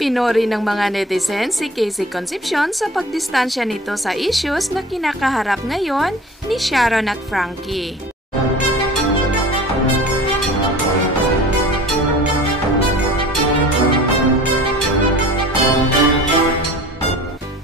Pinori ng mga netizens si Casey Concepcion sa pagdistansya nito sa issues na kinakaharap ngayon ni Sharon at Frankie.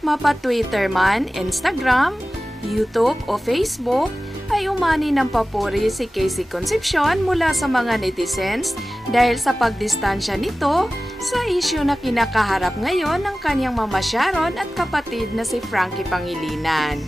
Mapa-Twitter man, Instagram, YouTube o Facebook, ay umani ng papuri si Casey Concepcion mula sa mga netizens dahil sa pagdistansya nito sa isyu na kinakaharap ngayon ng kanyang mama Sharon at kapatid na si Frankie Pangilinan.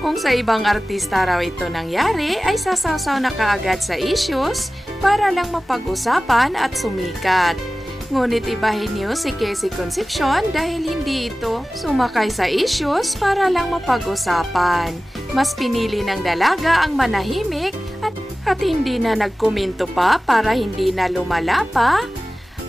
Kung sa ibang artista raw ito nangyari ay sasawsaw na kaagad sa issues para lang mapag-usapan at sumikat. Ngunit ibahin niyo si Casey Concepcion dahil hindi ito sumakay sa issues para lang mapag-usapan. Mas pinili ng dalaga ang manahimik at, at hindi na nagkomento pa para hindi na lumala pa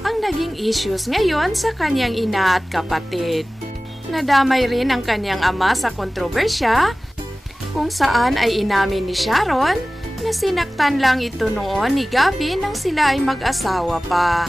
ang naging issues ngayon sa kanyang ina at kapatid. Nadamay rin ang kanyang ama sa kontrobersya kung saan ay inamin ni Sharon na sinaktan lang ito noon ni Gabi nang sila ay mag-asawa pa.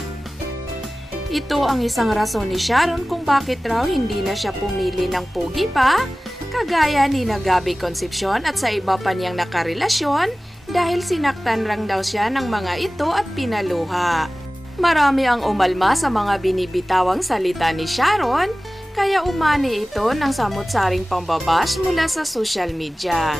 Ito ang isang rason ni Sharon kung bakit raw hindi na siya pumili ng pogi pa, kagaya ni Nagabi Concepcion at sa iba pa niyang nakarelasyon dahil sinaktan lang daw siya ng mga ito at pinaluha. Marami ang umalma sa mga binibitawang salita ni Sharon, kaya umani ito ng samot-saring pambabash mula sa social media.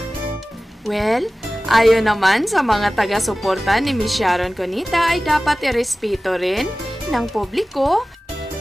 Well, ayon naman sa mga taga-suporta ni Miss Sharon Conita ay dapat irespeto rin ng publiko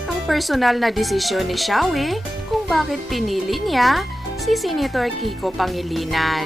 ang personal na desisyon ni Shawe kung bakit pinili niya si Senator Kiko Pangilinan.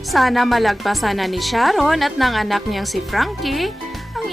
Sana malagpasan na ni Sharon at ng anak niyang si Frankie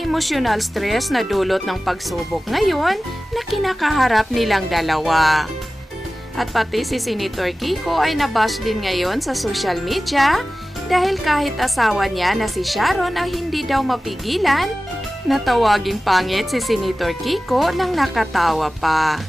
ang emotional stress na dulot ng pagsubok ngayon na kinakaharap nilang dalawa. At pati si Senator Kiko ay nabash din ngayon sa social media dahil kahit asawa niya na si Sharon ay hindi daw mapigilan Natawaging pangit si Senator Kiko nang nakatawa pa.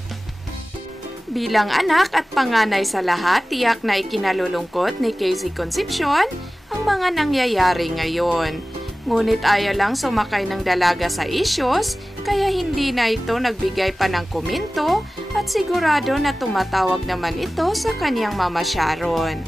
Bilang anak at panganay sa lahat, tiyak na ikinalulungkot ni Casey Concepcion ang mga nangyayari ngayon. Ngunit ayaw lang sumakay ng dalaga sa issues, kaya hindi na ito nagbigay pa ng komento at sigurado na tumatawag naman ito sa kanyang mama Sharon.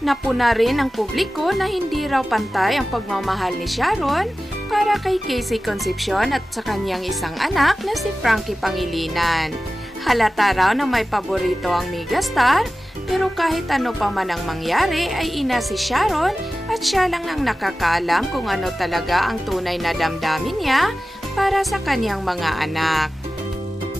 Napuna rin ang publiko na hindi raw pantay ang pagmamahal ni Sharon para kay Casey Concepcion at sa kanyang isang anak na si Frankie Pangilinan. Halata raw na may paborito ang megastar, pero kahit ano pa man ang mangyari ay ina si Sharon at siya lang ang nakakaalam kung ano talaga ang tunay na damdamin niya para sa kanyang mga anak.